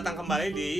Datang kembali di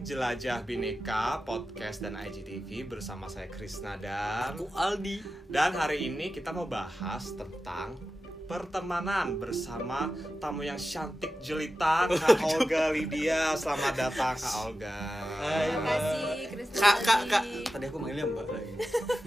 Jelajah Bineka Podcast dan IGTV bersama saya Krisna dan Aku Aldi. dan hari ini kita mau bahas tentang pertemanan bersama tamu yang cantik jelita Kak Olga Lydia. Selamat datang Kak Olga. Hai, Terima kasih, Krisna Kak, kak, kak. Tadi aku manggilnya Mbak lagi.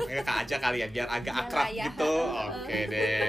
Ya, Kak aja kali ya biar agak Biar akrab layak. gitu. Oke deh.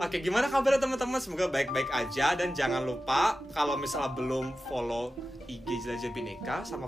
Oke, gimana kabarnya teman-teman? Semoga baik-baik aja dan jangan lupa kalau misalnya belum follow IG Jelajah Bineka sama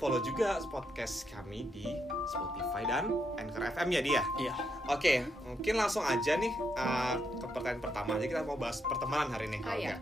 follow juga podcast kami di Spotify dan Anchor FM ya dia. Iya. Oke, mungkin langsung aja nih uh, ke pertanyaan pertama aja kita mau bahas pertemanan hari ini Olga. iya.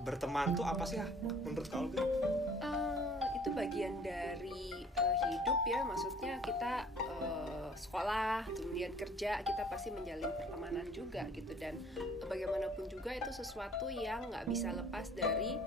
Berteman tuh apa sih ya menurut Olga? Eh, itu bagian dari eh, hidup ya, maksudnya kita eh, sekolah, kemudian kerja, kita pasti menjalin pertemanan juga gitu dan bagaimanapun juga itu sesuatu yang nggak bisa lepas dari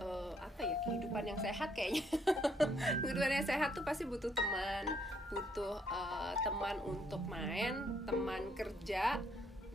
eh, apa ya kehidupan yang sehat kayaknya. kehidupan yang sehat tuh pasti butuh teman, butuh eh, teman untuk main, teman kerja,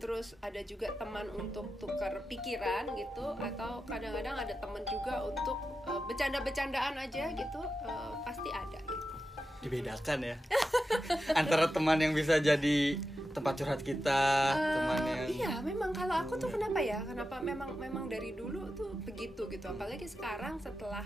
terus ada juga teman untuk tukar pikiran gitu atau kadang-kadang ada teman juga untuk uh, bercanda-bercandaan aja gitu uh, pasti ada gitu. Dibedakan ya. Antara teman yang bisa jadi tempat curhat kita, Eh, teman yang iya memang. Kalau aku tuh kenapa ya? Kenapa memang memang dari dulu tuh begitu gitu. Apalagi sekarang setelah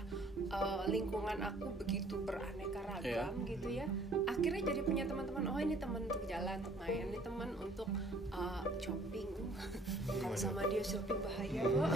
uh, lingkungan aku begitu beraneka ragam Iya. gitu ya akhirnya jadi punya teman-teman oh ini teman untuk jalan untuk main ini teman untuk uh, shopping. Kalau sama dia shopping bahaya kok.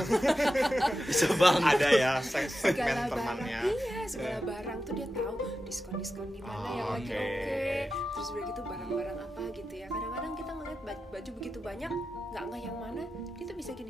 Bisa banget. Ada ya segala barang. temannya. iya segala barang tuh dia tahu diskon diskon di mana Oh, yang lagi oke. oke. Terus udah gitu barang-barang apa gitu ya. Kadang-kadang kita ngeliat baju, begitu banyak nggak nggak yang mana dia tuh bisa gini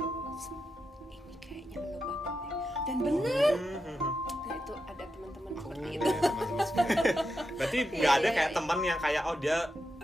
ini kayaknya lo banget nih dan bener Hmm, nah itu ada teman-teman seperti iya, itu. Berarti nggak Iya, ada iya, kayak iya. teman yang kayak oh dia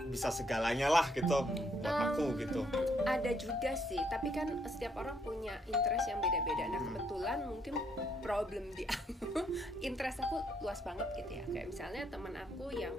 bisa segalanya lah gitu buat aku gitu. ada juga sih tapi kan setiap orang punya interest yang beda-beda nah Hmm. kebetulan mungkin problem di aku interest aku luas banget gitu ya kayak misalnya teman aku yang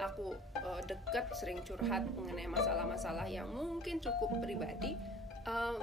aku eh, deket sering curhat mengenai masalah-masalah yang mungkin cukup pribadi eh,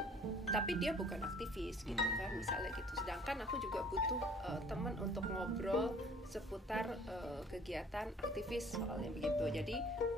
tapi dia bukan aktivis gitu kan misalnya gitu sedangkan aku juga butuh eh, teman untuk ngobrol seputar eh, kegiatan aktivis soalnya begitu jadi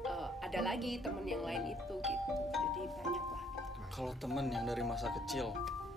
eh, ada lagi teman yang lain itu gitu jadi banyak lah Kalau teman yang dari masa kecil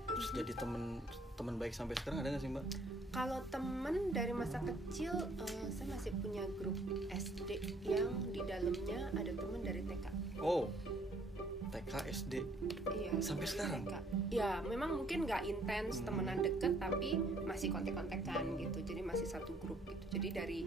terus jadi teman teman baik sampai sekarang ada nggak sih Mbak? Kalau temen dari masa kecil, eh, saya masih punya grup SD yang di dalamnya ada temen dari TK. Oh. TK SD. Iya. Sampai sekarang? TK. Ya, memang mungkin nggak intens temenan deket, tapi masih kontek-kontekan gitu. Jadi masih satu grup gitu. Jadi dari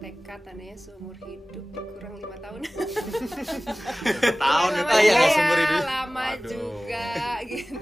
TK tandanya seumur hidup kurang lima tahun. Tahun itu iya, juga seumur ya, hidup. lama Waduh. juga gitu.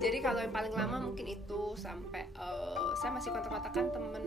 Jadi kalau yang paling lama mungkin itu sampai eh, saya masih kontak-kontakan temen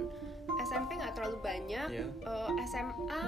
SMP nggak terlalu banyak. Iya. Eh, SMA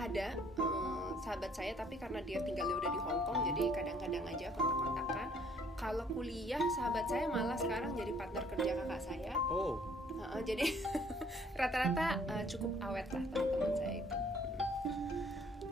ada eh, sahabat saya tapi karena dia tinggalnya udah di Hong Kong jadi kadang-kadang aja kontak-kontakan. Kalau kuliah sahabat saya malah sekarang jadi partner kerja kakak saya. Oh. Heeh, jadi rata-rata eh, cukup awet lah teman-teman saya itu.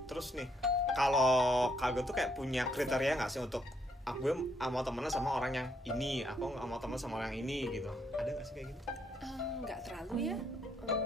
Terus nih, kalau Kak tuh kayak punya kriteria nggak sih untuk aku mau temenan sama orang yang ini, aku nggak mau temenan sama orang yang ini gitu. Ada nggak sih kayak gitu? Eh, nggak terlalu ya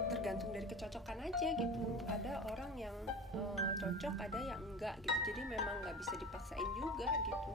Tergantung dari kecocokan aja gitu ada orang yang eh, cocok ada yang enggak gitu jadi memang nggak bisa dipaksain juga gitu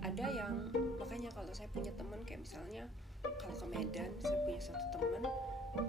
ada yang makanya kalau saya punya teman kayak misalnya kalau ke Medan saya punya satu teman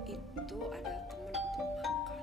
itu ada teman untuk makan.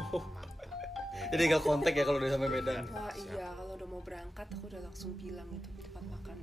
Jadi gak kontak ya kalau udah sampai Medan. wah iya kalau udah mau berangkat aku udah langsung bilang gitu tempat makan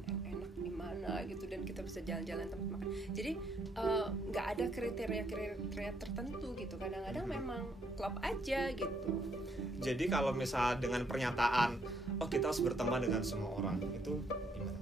di mana gitu dan kita bisa jalan-jalan tempat makan. Jadi eh, nggak ada kriteria-kriteria tertentu gitu. Kadang-kadang memang klop aja gitu. Jadi kalau misal dengan pernyataan, oh kita harus berteman dengan semua orang, itu gimana?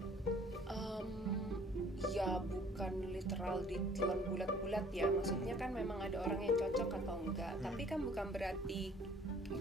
Ya bukan literal ditelan bulat-bulat ya. Maksudnya kan memang ada orang yang cocok atau enggak. Tapi kan bukan berarti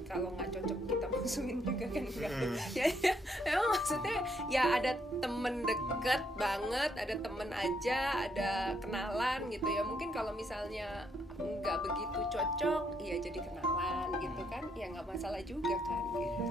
kalau nggak cocok kita musuhin juga kan enggak Hmm. ya, ya memang maksudnya ya ada temen deket banget ada temen aja ada kenalan gitu ya mungkin kalau misalnya nggak begitu cocok ya jadi kenalan gitu kan ya nggak masalah juga kan gitu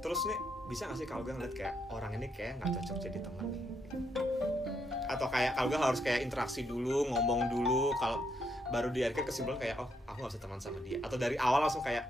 Terus nih bisa gak sih kalau gue ngeliat kayak orang ini kayak nggak cocok jadi teman nih? Atau kayak kalau gue harus kayak interaksi dulu, ngomong dulu. Kalau baru di akhir kesimpulan kayak oh aku nggak bisa teman sama dia. Atau dari awal langsung kayak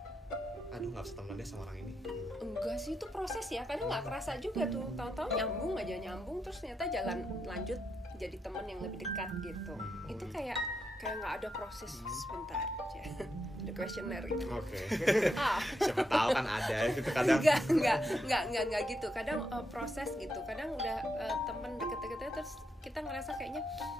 aduh nggak bisa teman deh sama orang ini. Hmm. enggak sih itu proses ya. Kadang nggak kerasa juga tuh. Tahu-tahu nyambung aja nyambung terus ternyata jalan lanjut jadi teman yang lebih dekat gitu. Hmm. itu kayak kayak nggak ada proses sebentar aja. The questionnaire gitu oke. Ah. Siapa tahu kan ada gitu kadang enggak enggak enggak enggak enggak gitu. Kadang uh, proses gitu. Kadang udah uh, temen deket-deket terus kita ngerasa kayaknya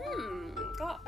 hmm kok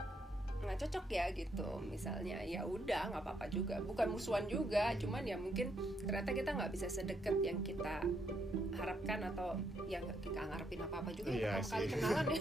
nggak cocok ya gitu. Misalnya ya udah nggak apa-apa juga. Bukan musuhan juga cuman ya mungkin ternyata kita nggak bisa sedekat yang kita harapkan atau yang nggak nggak ngarepin apa-apa juga Iya pertama kali kenalan ya.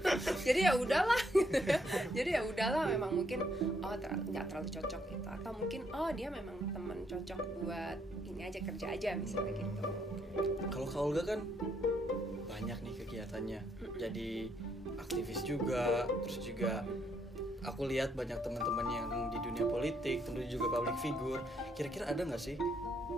Jadi ya udahlah. Jadi ya udahlah memang mungkin oh ter- nggak terlalu cocok gitu. Atau mungkin oh dia memang teman cocok buat ini aja kerja aja misalnya gitu. Kalau Kak Olga kan banyak nih kegiatannya. Jadi aktivis juga, terus juga aku lihat banyak teman-teman yang di dunia politik, tentu juga public figure. Kira-kira ada nggak sih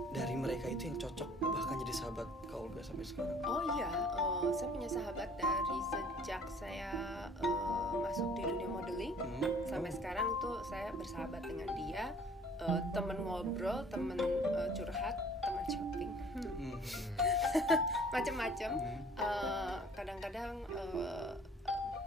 dari mereka itu yang cocok bahkan jadi sahabat Kak Olga sampai sekarang? oh iya eh, saya punya sahabat dari sejak saya eh, masuk di dunia modeling Hmm. sampai sekarang tuh saya bersahabat dengan dia eh, temen ngobrol temen eh, curhat teman shopping Hmm. macem-macem Hmm. Eh, kadang-kadang eh,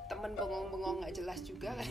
temen bengong-bengong nggak jelas juga kan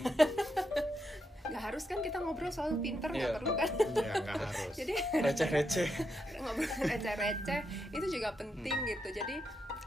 nggak harus kan kita ngobrol selalu pinter nggak Iya. perlu kan ya harus jadi Receh-receh. ngobrol receh-receh itu juga penting gitu jadi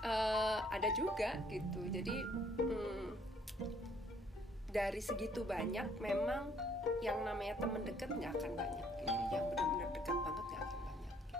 eh, ada juga gitu jadi hmm, dari segitu banyak memang yang namanya temen deket nggak akan banyak gitu. yang benar-benar dekat banget nggak akan banyak gitu.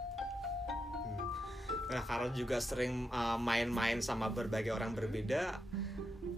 Hmm. Nah, karena juga sering uh, main-main sama berbagai orang berbeda,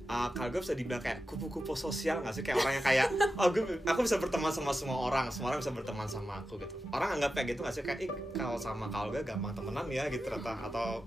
uh, kalau gue bisa dibilang kayak kupu-kupu sosial nggak sih? Kayak orang yang kayak, oh gue, aku bisa berteman sama semua orang, semua orang bisa berteman sama aku gitu. Orang anggap kayak gitu nggak sih? Kayak, ih kalau sama kalau gue gampang temenan ya gitu rata atau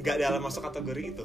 nggak dalam masuk kategori itu.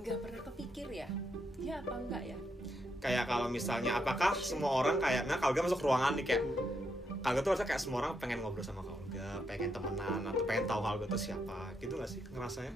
Nggak pernah kepikir ya ya apa enggak ya Kayak kalau misalnya, apakah semua orang kayak, nah kalau gue masuk ruangan nih kayak, kalau gue tuh rasa kayak semua orang pengen ngobrol sama Kak Olga, pengen temenan atau pengen tahu Olga tuh siapa, gitu gak sih ngerasanya?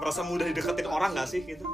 Merasa mudah dideketin orang gak sih gitu?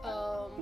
Em,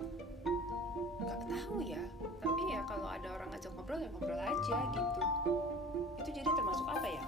nggak tahu ya tapi ya kalau ada orang ngajak ngobrol ya ngobrol aja gitu itu jadi termasuk apa ya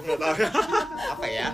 Nggak tahu apa ya?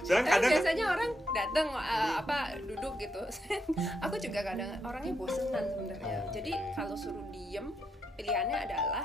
Soalnya Tapi kadang biasanya orang datang uh, apa duduk gitu. aku juga kadang orangnya bosenan sebenarnya. Oke. Jadi kalau suruh diem, pilihannya adalah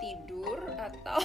tidur atau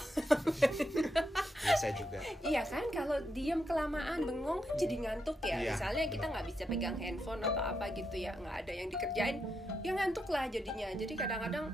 ya, saya juga. iya kan kalau diem kelamaan bengong kan jadi ngantuk ya. Iya, Misalnya kita nggak bisa pegang handphone atau apa gitu ya, nggak ada yang dikerjain, ya ngantuk lah jadinya. Jadi kadang-kadang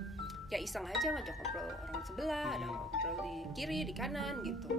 ya iseng aja ngajak ngobrol orang sebelah, ada ngobrol di kiri, di kanan gitu.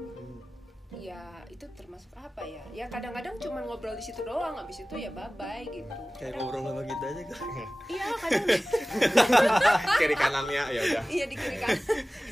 Ya itu termasuk apa ya? Ya kadang-kadang cuma ngobrol di situ doang, habis itu ya bye bye gitu. Kayak Kadang- ngobrol sama kita aja kan. Iya kadang Kiri kanannya ya udah. iya di kiri kanan.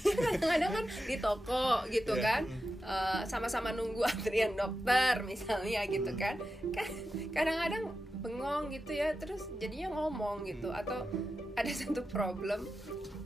Iya, kadang-kadang kan di toko gitu Iya. kan. Eh, sama-sama nunggu antrian dokter misalnya gitu kan. Kan kadang-kadang bengong gitu ya, terus jadinya ngomong gitu. Atau ada satu problem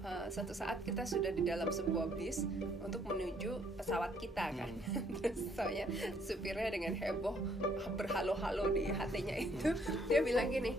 eh, suatu saat kita sudah di dalam sebuah bis untuk menuju pesawat kita kan. Terus soalnya supirnya dengan heboh berhalo-halo di hatinya itu dia bilang gini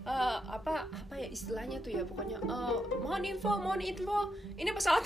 "Eh, apa apa ya istilahnya tuh ya pokoknya eh, mohon info mohon info ini pesawat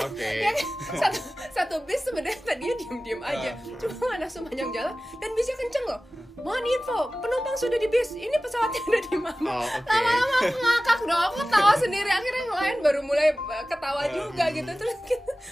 Oke. ya satu satu bis sebenarnya tadinya diem diem aja. Ah. cuma ada sepanjang jalan dan bisnya kenceng loh. Mohon info penumpang sudah di bis. Ini pesawatnya ada di mana? Oh, oke. lama-lama aku ngakak dong. Aku ketawa sendiri. Akhirnya yang lain baru mulai ketawa Hmm. juga gitu. Terus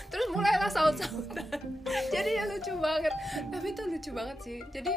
terus mulailah saut-sautan. Jadi ya lucu banget. Tapi itu lucu banget sih. Jadi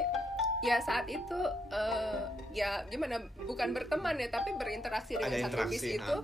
ya saat itu uh, ya gimana bukan berteman ya tapi berinteraksi dengan Ada satu bis itu.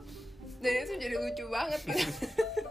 Dan itu jadi lucu banget. Gitu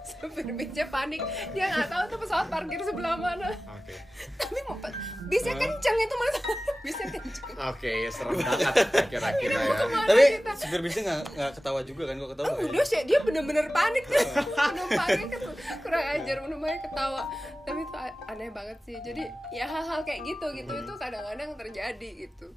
supir bisnya panik. Dia nggak tahu tuh pesawat parkir sebelah mana. Oke. tapi mau bisnya Ah. kenceng itu mas. Bisnya kenceng. Oke, serem banget kira-kira ya. ke mana Tapi kita? supir bisnya nggak nggak ketawa juga kan kok ketawa. Oh, udah sih dia bener-bener panik. Tuh penumpangnya ket- kurang ajar penumpangnya ketawa. Tapi itu aneh banget sih. Jadi ya hal-hal kayak gitu gitu itu kadang-kadang terjadi gitu.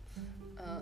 Eh,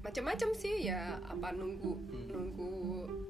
macam-macam sih ya apa nunggu nunggu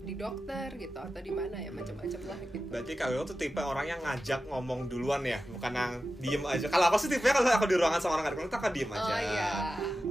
di dokter gitu atau di mana ya macam-macam lah gitu Berarti kalau tuh tipe orang yang ngajak ngomong duluan ya, bukan yang diem aja. Kalau aku sih tipe kalau aku di ruangan sama orang nggak kenal, tuh aku diem aja. oh iya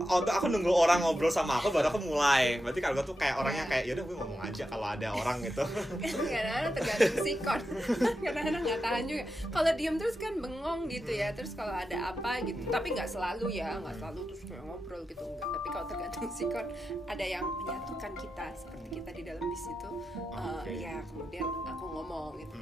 Oh, tuh aku nunggu orang ngobrol sama aku baru aku mulai. Berarti kalau tuh kayak orangnya kayak yaudah gue ngomong aja kalau ada orang gitu. kadang-kadang tergantung sikon kadang-kadang nggak tahan juga kalau diem terus kan bengong gitu ya terus kalau ada apa gitu tapi nggak selalu ya nggak selalu terus kayak ngobrol gitu enggak tapi kalau tergantung sikon ada yang menyatukan kita seperti kita di dalam bis itu eh, Oke. ya kemudian aku ngomong gitu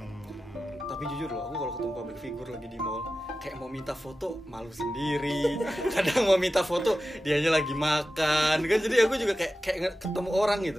Hmm. tapi jujur loh aku kalau ketemu public figure lagi di mall kayak mau minta foto malu sendiri. Kadang mau minta foto dianya lagi makan. Kan jadi aku juga kayak kayak ketemu orang gitu.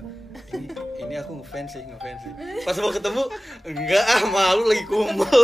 Ini ini aku ngefans sih ngefans sih. Pas mau ketemu enggak ah malu lagi kumpul.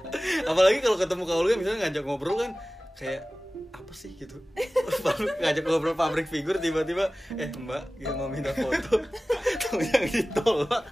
Apalagi kalau ketemu kau misalnya ngajak ngobrol kan kayak apa sih gitu? Baru ngajak ngobrol pabrik figur tiba-tiba eh mbak gitu mau minta foto. Tuh yang ditolak.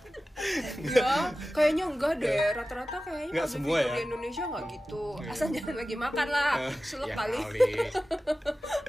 Ya kayaknya enggak deh. Rata-rata kayaknya Nggak public semua ya? di Indonesia nggak gitu. Asal jangan lagi makan lah. Selek Ya kali. Aldi.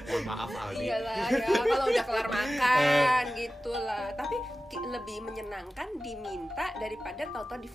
Mohon maaf Aldi. iyalah ya kalau udah kelar makan gitulah. Tapi lebih menyenangkan diminta daripada tahu-tahu di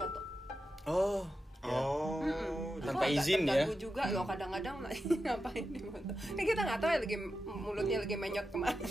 foto oh Oh. Mm-mm. Tanpa izin ya? juga loh kadang-kadang ngapain di foto kan kita nggak tahu ya lagi mulutnya lagi menyot ke mana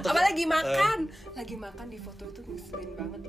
apalagi makan lagi makan di foto itu ngeselin banget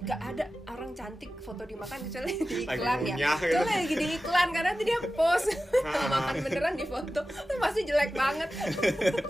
nggak ada orang cantik foto dimakan kecuali di Lagi iklan ya gitu. kecuali lagi di iklan karena nanti dia post makan beneran di foto itu pasti jelek banget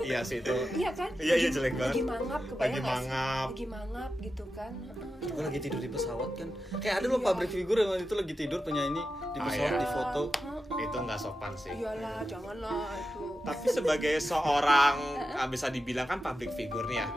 Iya sih itu. iya kan Iya, iya, jelek banget. lagi mangap kebayang Lagi mangap. lagi mangap gitu kan. Gue lagi tidur di pesawat kan Kayak ada loh Iya. pabrik figur yang waktu itu lagi tidur penyanyi di Ah, pesawat iya. di foto. Itu nggak sopan sih. iyalah janganlah itu Tapi sebagai seorang ah, bisa dibilang kan public figure nih ya.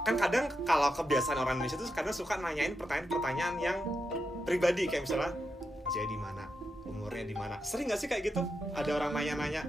Kan kadang kalau kebiasaan orang Indonesia tuh kadang suka nanyain pertanyaan-pertanyaan yang pribadi kayak misalnya dia di mana, umurnya di mana. Sering nggak sih kayak gitu? Ada orang nanya-nanya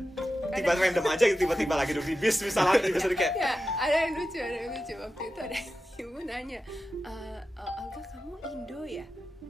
tiba random aja gitu tiba-tiba lagi duduk di bis misalnya di bis kayak ya ada yang lucu ada yang lucu. Waktu itu ada ibu nanya "Eh, eh, Olga kamu Indo ya?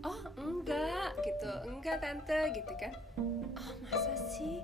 Oh enggak gitu. Enggak tante gitu kan. Oh masa sih?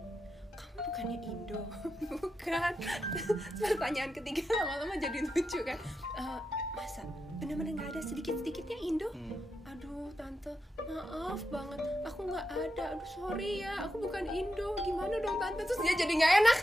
Kamu bukannya Indo? Bukan. Pertanyaan ketiga lama-lama jadi lucu kan. "Eh, masa benar-benar nggak ada sedikit-sedikitnya Indo? Hmm. Aduh tante maaf banget. Aku nggak ada. Aduh sorry ya. Aku bukan Indo. Gimana dong tante? Terus dia jadi nggak enak.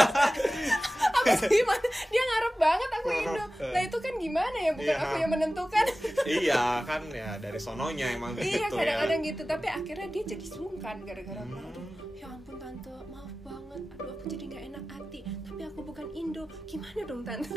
Aku sih gimana? Dia ngarep banget aku Indo. nah itu kan gimana ya? Bukan Iya. aku yang menentukan. Iya kan ya dari sononya emang iya gitu ya. kadang-kadang gitu. Tapi akhirnya dia jadi sungkan gara-gara aku. Aduh ya ampun tante. Maaf banget. Aduh aku jadi nggak enak hati tapi aku bukan Indo. Gimana dong tante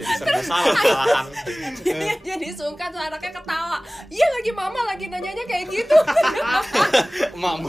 Jadi serba salah kesalahan. Dia jadi sungkan terus anaknya ketawa. Iya lagi mama lagi nanyanya kayak gitu. Mama.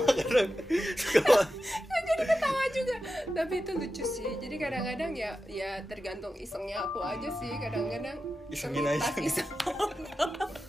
Suka jadi ketawa juga. Tapi itu lucu sih. Jadi kadang-kadang ya ya tergantung isengnya aku aja sih. Kadang-kadang Isengin aja. iseng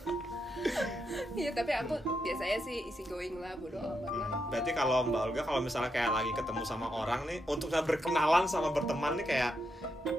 Iya tapi aku biasanya sih easy going lah bodo amat lah Hmm, Berarti kalau Mbak Olga kalau misalnya kayak lagi ketemu sama orang nih untuk udah berkenalan sama berteman nih kayak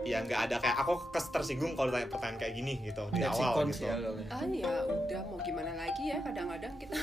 ya nggak ada kayak aku kes tersinggung kalau ditanya pertanyaan kayak gini gitu di Lihat awal gitu. sih ya kali. ah ya udah mau gimana lagi ya kadang-kadang kita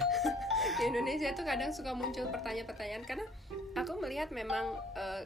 di Indonesia tuh kadang suka muncul pertanyaan-pertanyaan karena aku melihat memang eh,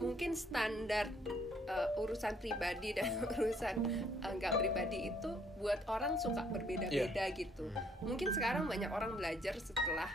mungkin standar eh, urusan pribadi dan urusan eh, nggak pribadi itu buat orang suka berbeda-beda gitu. Mungkin sekarang banyak orang belajar setelah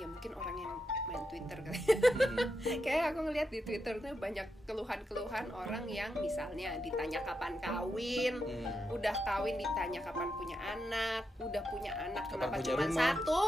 ya mungkin orang yang main Twitter kali Hmm. kayak aku ngeliat di Twitter tuh banyak keluhan-keluhan orang yang misalnya ditanya kapan kawin Hmm. udah kawin ditanya kapan punya anak udah punya anak Kapan kenapa cuma satu?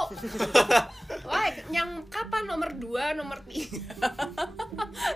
Wah yang kapan nomor dua nomor tiga?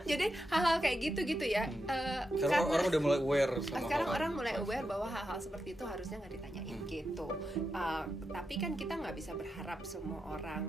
Jadi hal-hal kayak gitu gitu ya Eh, Sekarang karena- orang udah mulai aware sama sekarang hal-hal. orang mulai aware bahwa hal-hal seperti itu harusnya nggak ditanyain gitu. Uh, tapi kan kita nggak bisa berharap semua orang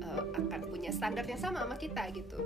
uh, akan punya standar yang sama sama kita gitu.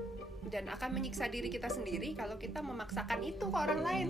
Dan akan menyiksa diri kita sendiri kalau kita memaksakan itu ke orang lain.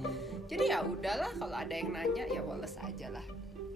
Jadi ya udahlah kalau ada yang nanya ya woles aja lah.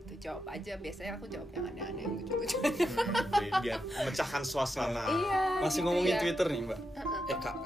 Itu jawab aja. Biasanya aku jawab yang aneh-aneh yang lucu-lucu. Hmm, bi- biar memecahkan suasana. iya Masih gitu ngomongin ya. Twitter nih mbak. Heeh. Eh kak.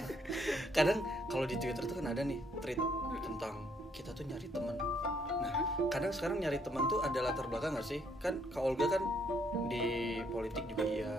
Kadang kalau di Twitter tuh kan ada nih tweet tentang kita tuh nyari teman. Nah kadang sekarang nyari teman tuh ada latar belakang gak sih? Kan Kak Olga kan di politik juga iya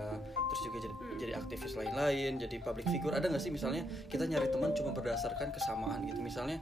Terus juga jadi, jadi aktivis lain-lain Jadi public figure. Ada gak sih? Misalnya kita nyari teman cuma berdasarkan kesamaan gitu. Misalnya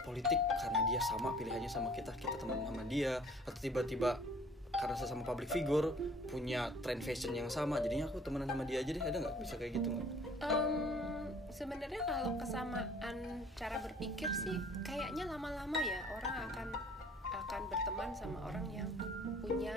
politik karena dia sama pilihannya sama kita kita teman sama dia atau tiba-tiba karena sesama public figure punya trend fashion yang sama jadinya aku temenan sama dia aja deh. Ada nggak? Bisa kayak gitu nggak? Em, sebenarnya kalau kesamaan cara berpikir sih kayaknya lama-lama ya orang akan akan berteman sama orang yang punya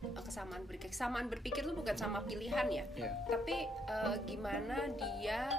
eh, kesamaan berpikir. Kesamaan berpikir itu bukan sama pilihan ya. Ya tapi eh, gimana dia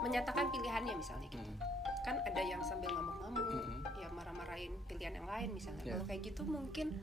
menyatakan pilihannya misalnya gitu. Hmm. kan ada yang sambil ngamuk-ngamuk Mm-mm. ya marah-marahin pilihan yang lain misalnya. Ya. kalau kayak gitu mungkin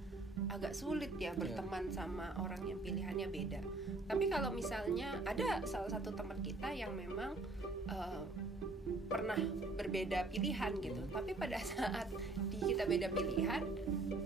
agak sulit ya berteman sama orang yang pilihannya beda. Tapi kalau misalnya ada salah satu teman kita yang memang eh, pernah berbeda pilihan gitu tapi pada saat di kita beda pilihan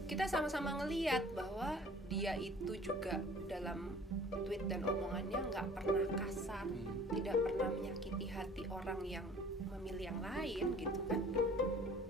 kita sama-sama ngeliat bahwa dia itu juga dalam tweet dan omongannya nggak pernah kasar Hmm. tidak pernah menyakiti hati orang yang memilih yang lain gitu kan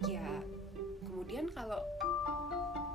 ya kemudian kalau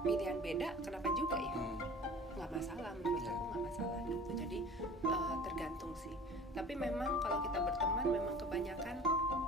pilihan beda kenapa juga ya Hmm. nggak masalah menurut Ya. aku nggak masalah gitu jadi eh, tergantung sih tapi memang kalau kita berteman memang kebanyakan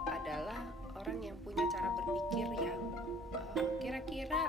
adalah orang yang punya cara berpikir yang eh, kira-kira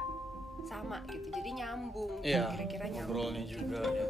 sama gitu jadi nyambung Iya, kira-kira nyambung ngobrolnya juga ya.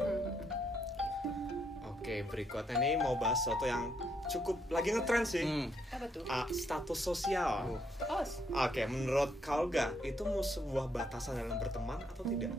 Hmm. Oke, berikutnya nih mau bahas sesuatu yang cukup lagi ngetrend sih. Hmm. apa tuh Ah, status sosial. Uh, oh Oke, menurut kau Olga, itu mau sebuah batasan dalam berteman atau tidak?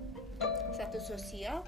status sosial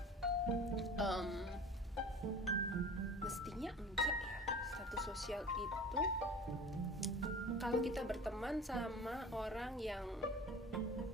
em, mestinya enggak ya. Status sosial itu kalau kita berteman sama orang yang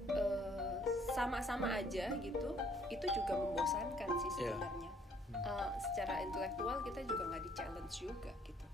eh, sama-sama aja gitu itu juga membosankan sih Iya. sebenarnya. Eh, secara intelektual kita juga nggak di challenge juga gitu.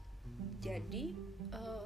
Jadi eh,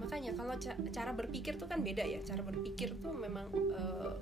makanya kalau ca- cara berpikir tuh kan beda ya. Cara berpikir tuh memang eh,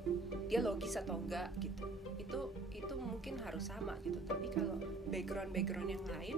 dia logis atau enggak gitu itu itu mungkin harus sama gitu. Tapi kalau background background yang lain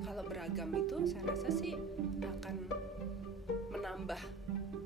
kalau beragam itu saya rasa sih akan menambah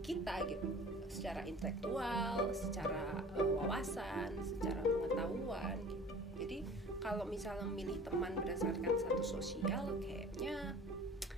kita gitu. Secara intelektual secara eh, wawasan secara pengetahuan gitu. Jadi kalau misalnya memilih teman berdasarkan status sosial kayaknya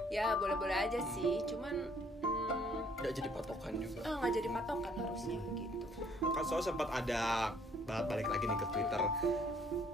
ya boleh-boleh aja sih. Cuman hmm, nggak jadi patokan juga ah, nggak jadi patokan harusnya gitu Kan soalnya sempat ada ba- balik lagi nih ke Twitter.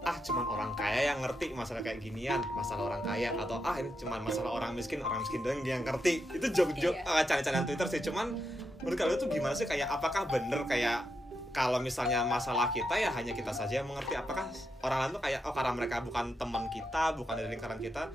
Ah, cuman orang kaya yang ngerti masalah kayak ginian, masalah orang kaya atau ah ini cuman masalah orang miskin, orang miskin doang yang ngerti. Itu jok-jok Iya. ah, canda-candaan Twitter sih. Cuman menurut kalian tuh gimana sih kayak apakah bener kayak kalau misalnya masalah kita ya hanya kita saja yang mengerti apakah orang lain tuh kayak oh karena mereka bukan teman kita bukan dari lingkaran kita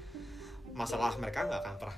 masalah mereka nggak akan pernah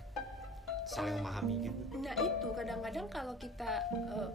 saling memahami gitu Nah itu kadang-kadang kalau kita eh,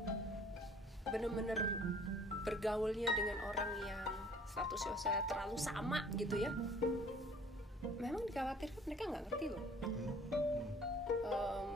bener-bener bergaulnya dengan orang yang status sosial terlalu sama gitu ya, memang dikhawatirkan mereka nggak ngerti loh. Em,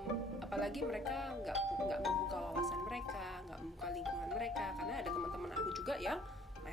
apalagi mereka nggak nggak membuka wawasan mereka, nggak membuka lingkungan mereka, karena ada teman-teman aku juga yang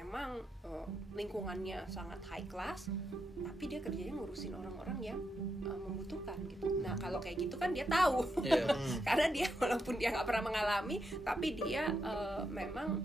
memang eh, lingkungannya sangat high class, tapi dia kerjanya ngurusin orang-orang yang eh, membutuhkan gitu. Nah kalau kayak gitu kan dia tahu Iya. Hmm. karena dia walaupun dia nggak pernah mengalami tapi dia eh, memang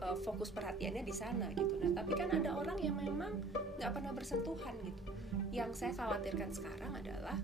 eh, fokus perhatiannya di sana gitu nah tapi kan ada orang yang memang nggak pernah bersentuhan gitu yang saya khawatirkan sekarang adalah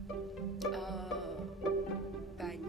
eh,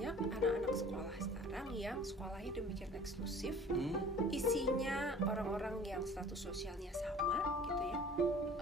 banyak anak-anak sekolah sekarang yang sekolahnya demikian eksklusif. Hmm. isinya orang-orang yang status sosialnya sama gitu ya.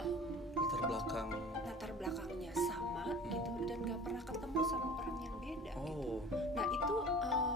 Em, latar belakang. Latar belakangnya sama gitu. Dan nggak pernah ketemu sama orang yang beda gitu. oh. Nah itu eh,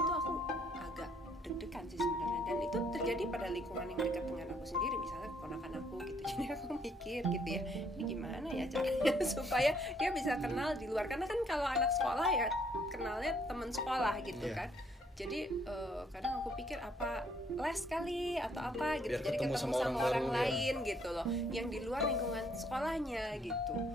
itu aku agak deg-degan sih sebenarnya. Dan itu terjadi pada lingkungan yang dekat dengan aku sendiri. Misalnya keponakan aku gitu. Jadi aku mikir gitu ya ini gimana ya caranya supaya dia bisa kenal di luar? Karena kan kalau anak sekolah ya kenalnya teman sekolah gitu Iya. kan jadi eh, kadang aku pikir apa les kali atau apa gitu Biar jadi ketemu ketemu sama sama, orang orang, ya. lain gitu loh yang di luar lingkungan sekolahnya gitu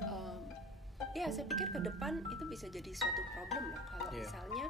Em, ya saya pikir ke depan itu bisa jadi suatu problem loh kalau Iya. misalnya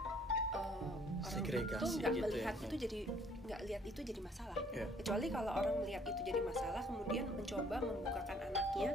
uh, orang Segregasi itu nggak gitu ya. melihat itu jadi nggak lihat itu jadi masalah Iya. kecuali kalau orang melihat itu jadi masalah kemudian mencoba membukakan anaknya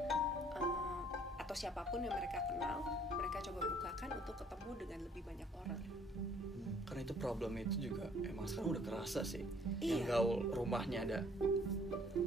uh, atau siapa pun yang mereka kenal mereka coba bukakan untuk ketemu dengan lebih banyak orang. Karena itu problem itu juga emang sekarang udah kerasa sih. Iya. yang gaul rumahnya ada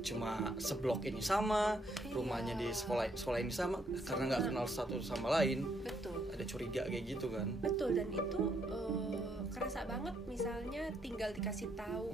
cuma seblok ini sama rumahnya di Iya. sekolah sekolah ini sama karena nggak Sama. kenal satu sama lain betul. ada curiga kayak gitu kan. Betul dan itu uh, kerasa banget misalnya tinggal dikasih tahu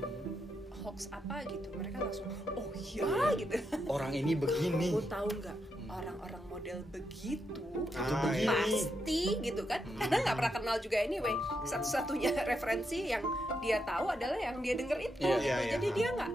hoax apa gitu mereka langsung oh iya gitu. Orang ini begini. Kamu tahu nggak orang-orang model begitu Ah, iya. pasti gitu kan. Karena nggak pernah kenal juga anyway satu-satunya referensi yang dia tahu adalah yang dia denger itu. Iya, gitu. iya, jadi dia nggak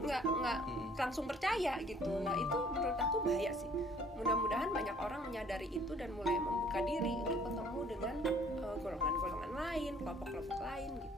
nggak nggak Hmm. langsung percaya gitu. Nah itu menurut aku bahaya sih. Mudah-mudahan banyak orang menyadari itu dan mulai membuka diri untuk ketemu dengan eh, golongan-golongan lain kelompok-kelompok lain gitu.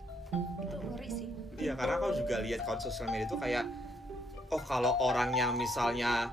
Itu ngeri sih. Iya karena aku juga lihat kalau sosial media itu kayak oh kalau orang yang misalnya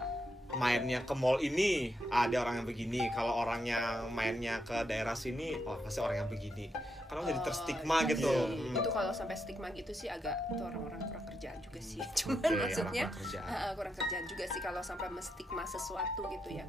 mainnya ke mall ini ada orang yang begini kalau orang yang mainnya ke daerah sini oh pasti orang yang begini karena jadi Oh, terstigma iya gitu sih. Hmm. itu kalau sampai stigma gitu sih agak itu orang-orang kurang kerjaan juga sih cuman maksudnya orang kerjaan. Kurang kerjaan juga sih kalau sampai menstigma sesuatu gitu ya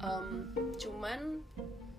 Em, cuman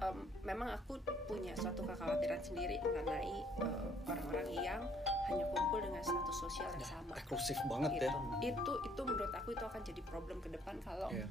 em, memang aku punya suatu kekhawatiran sendiri mengenai eh, orang-orang yang hanya kumpul dengan status sosial yang sama eksklusif banget gitu. ya itu itu menurut aku itu akan jadi problem ke depan kalau Iya.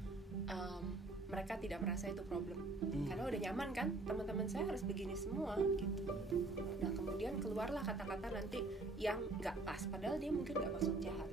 em, mereka tidak merasa itu problem Hmm. karena udah nyaman kan teman-teman saya harus begini semua gitu nah kemudian keluarlah kata-kata nanti yang nggak pas padahal dia mungkin nggak maksud jahat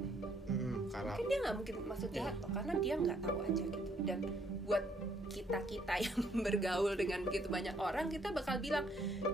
Hmm, karena mungkin dia nggak mungkin maksud jahat Iya. loh karena dia nggak tahu aja gitu dan buat kita kita yang bergaul dengan begitu banyak orang kita bakal bilang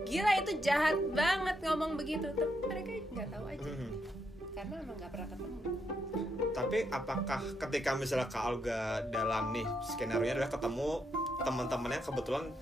gila itu jahat banget ngomong begitu. Tapi mereka nggak tahu aja. Hmm. karena emang nggak pernah ketemu. Tapi apakah ketika misalnya Kak Olga dalam nih skenario adalah ketemu teman-temannya kebetulan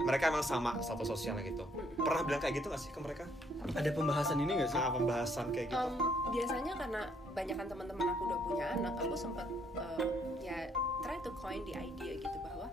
mereka emang sama status sosialnya gitu. Pernah bilang kayak gitu gak sih ke mereka? Ada pembahasan ini gak sih? Nah pembahasan kayak gitu. Em, biasanya karena banyakan teman-teman aku udah punya anak aku sempat em, ya try to coin the idea gitu bahwa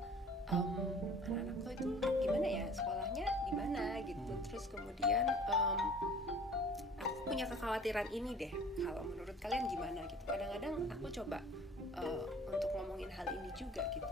em, anak-anakku itu gimana ya sekolahnya di mana gitu. Terus kemudian em, aku punya kekhawatiran ini deh kalau menurut kalian gimana gitu. Kadang-kadang aku coba eh, untuk ngomongin hal ini juga gitu.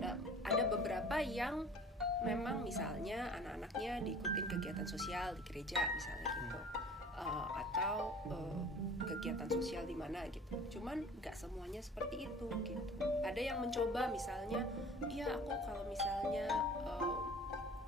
Nah ada beberapa yang memang misalnya anak-anaknya diikutin kegiatan sosial di gereja misalnya gitu. Uh, atau uh, kegiatan sosial di mana gitu cuman nggak semuanya seperti itu gitu ada yang mencoba misalnya iya aku kalau misalnya uh,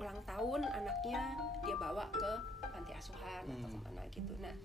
ulang tahun anaknya dia bawa ke panti asuhan atau Hmm. ke mana gitu nah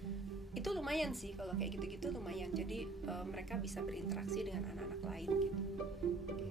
itu lumayan sih kalau kayak gitu-gitu lumayan jadi uh, mereka bisa berinteraksi dengan anak-anak lain gitu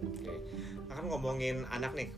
Oke. Akan ngomongin anak nih,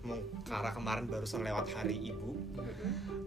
karena kemarin barusan lewat Hari Ibu.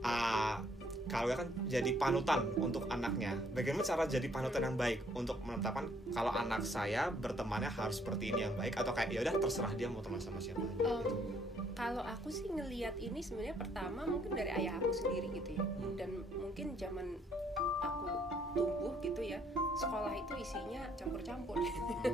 Ah, kalau kan jadi panutan untuk anaknya. Bagaimana cara jadi panutan yang baik untuk menetapkan kalau anak saya bertemannya harus seperti ini yang baik atau kayak ya udah terserah dia mau teman sama siapa. Um, gitu. kalau aku sih ngelihat ini sebenarnya pertama mungkin dari ayah aku sendiri gitu ya dan mungkin zaman aku tumbuh gitu ya sekolah itu isinya campur-campur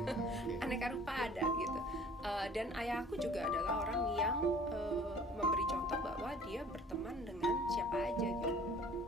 aneka rupa ada gitu Uh, dan ayah aku juga adalah orang yang uh, memberi contoh bahwa dia berteman dengan siapa aja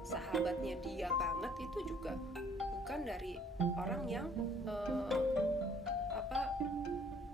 sahabatnya dia banget itu juga bukan dari orang yang uh, apa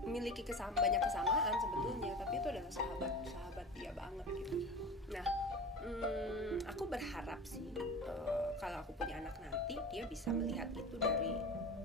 memiliki kesam banyak kesamaan sebetulnya tapi itu adalah sahabat sahabat dia banget gitu. Nah hmm, aku berharap sih eh, kalau aku punya anak nanti dia bisa melihat itu dari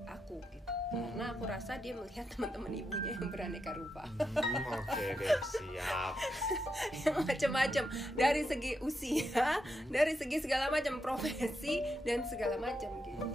aku gitu. Karena aku rasa dia melihat teman-teman ibunya yang beraneka rupa. Hmm, Oke deh, siap. yang macam-macam. Dari segi usia dari segi segala macam profesi dan segala macam gitu.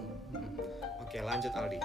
Oke, lanjut Aldi.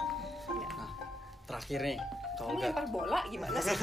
Terakhir nih kalau kamu nggak lempar bola gimana sih?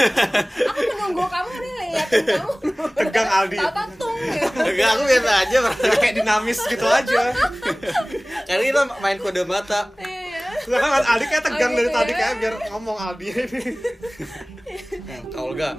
aku menunggu kamu nih liatin kamu Tegang Aldi. tata tung. Enggak, aku biasa aja Ya, kayak dinamis gitu aja. karena kita main kode mata Iya. Lah kan Aldi kayak tegang Oh, dari gitu tadi ya? kayak biar ngomong Aldi ini. nah, kalau nggak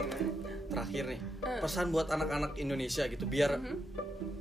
terakhir nih pesan buat anak-anak Indonesia gitu biar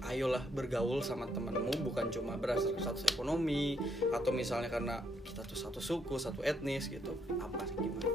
ayolah bergaul sama temanmu bukan cuma berdasarkan status ekonomi atau misalnya karena kita tuh satu suku satu etnis gitu. Apa sih gimana.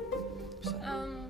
Em,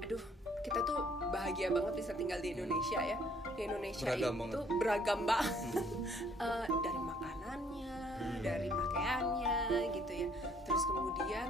aduh kita tuh bahagia banget bisa tinggal di Indonesia ya. Di Indonesia Beragam itu banget. beragam banget Eh, dari makanannya dari pakaiannya gitu ya. Terus kemudian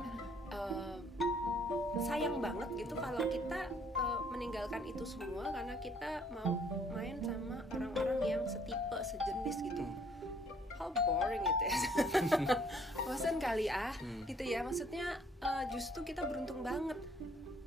em, sayang banget gitu kalau kita meninggalkan itu semua karena kita mau main sama orang-orang yang setipe sejenis gitu. How boring itu ya bosan kali ah Hmm. gitu ya. Maksudnya eh, justru kita beruntung banget.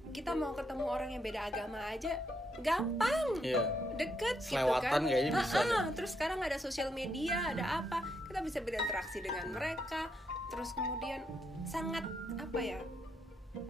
Kita mau ketemu orang yang beda agama aja gampang. Iya. deket gitu Selewatan kan kayaknya bisa Ah, ah. terus sekarang ada sosial media ada apa. Kita bisa berinteraksi dengan mereka. Terus kemudian sangat apa ya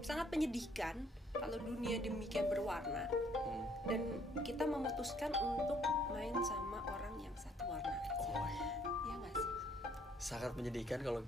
sangat menyedihkan kalau dunia demikian berwarna Hmm. dan kita memutuskan untuk main sama orang yang satu warna aja Oh, iya. ya nggak sih sangat menyedihkan kalau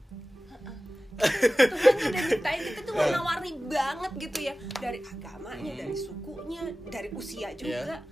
Tuhan udah nyiptain kita tuh warna-warni banget gitu ya dari agamanya Hmm. dari sukunya dari usia juga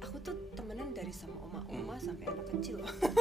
aku tuh temenan dari sama oma-oma Hmm. sampai anak kecil loh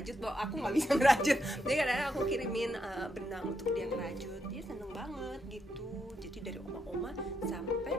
merajut bahwa aku nggak bisa merajut jadi kadang aku kirimin uh, benang untuk dia ngerajut dia seneng banget gitu. Jadi dari oma-oma sampai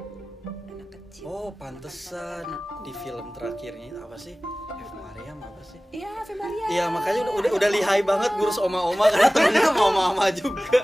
anak kecil. Oh pantesan di film terakhirnya apa sih? Eva Mariam apa sih? Iya Ave Maria. Iya makanya udah udah, udah lihai banget ngurus oma-oma karena temennya sama oma-oma juga.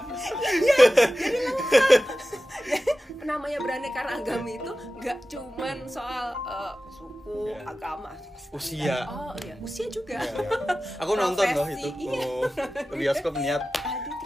jadi lengkap namanya beraneka ragam itu nggak cuman soal uh, suku Iya. agama Usia. oh iya usia juga Iya, iya. Aku nonton loh itu. iya. Oh, bioskop niat. aduh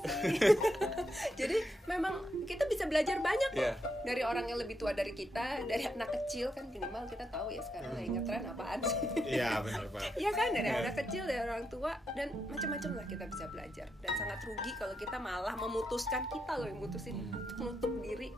jadi memang kita bisa belajar banyak kok Iya. dari orang yang lebih tua dari kita dari anak kecil kan minimal kita tahu ya sekarang lagi ngetren apaan sih Iya benar banget. Iya kan dari Iya. anak kecil dari orang tua dan macam-macam lah kita bisa belajar dan sangat rugi kalau kita malah memutuskan kita loh yang mutusin Hmm. untuk menutup diri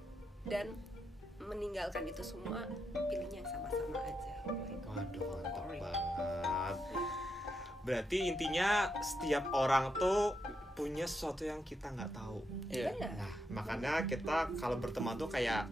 dan meninggalkan itu semua pilihnya yang sama-sama aja. Oh. Waduh mantap banget. Berarti intinya setiap orang tuh punya sesuatu yang kita nggak tahu. Iya. Benar. Nah makanya kita kalau berteman tuh kayak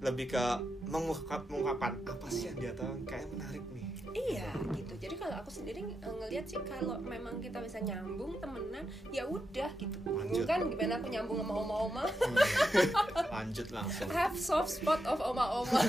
lebih ke mengungkap mengungkapkan apa sih yang dia tahu kayak menarik nih. Iya gitu. Jadi kalau aku sendiri eh, ngelihat sih kalau memang kita bisa nyambung temenan ya udah gitu. Lanjut. Kan gimana aku nyambung sama oma-oma. Hmm. Lanjut langsung. I have soft spot of oma-oma.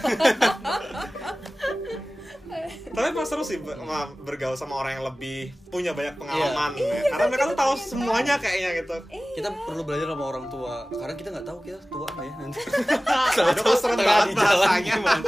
Tapi pas seru sih ber- sama- bergaul sama orang yang lebih punya banyak pengalaman. Iya. ya. Karena mereka tuh tahu semuanya kayaknya gitu. Kita perlu belajar sama orang tua karena kita nggak tahu kita tua nggak ya nanti. Aduh, kok serem banget bahasanya. Iya kan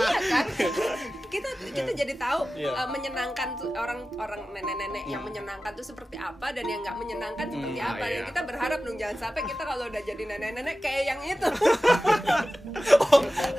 kita kita jadi tahu Iya. uh, menyenangkan tuh orang orang nenek-nenek yang menyenangkan tuh seperti apa dan yang nggak menyenangkan seperti Hmm, apa ah, dan iya. kita berharap dong jangan sampai kita kalau udah jadi nenek-nenek kayak yang itu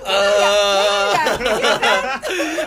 Eh, Iya, iya kan?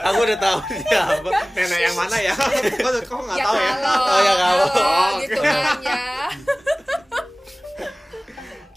aku udah tahu siapa. Nenek yang mana ya? Kok nggak ya tahu ya? kalau Oh, ya kalau. kalau Oh, gitu oke. kan ya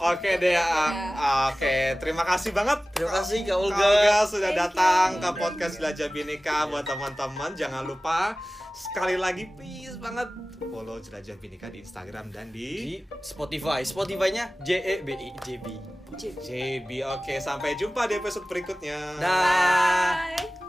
Oke deh, ah, ah, oke. Terima kasih banget. Terima kasih Kak Kak Olga. Sudah Thank datang you. ke podcast Jelajah Bineka buat teman-teman. Jangan lupa sekali lagi please banget follow Jelajah Bineka di Instagram dan di Di Spotify. Spotify-nya J E B I J B. JB. Oke, sampai jumpa di episode berikutnya. Dah. bye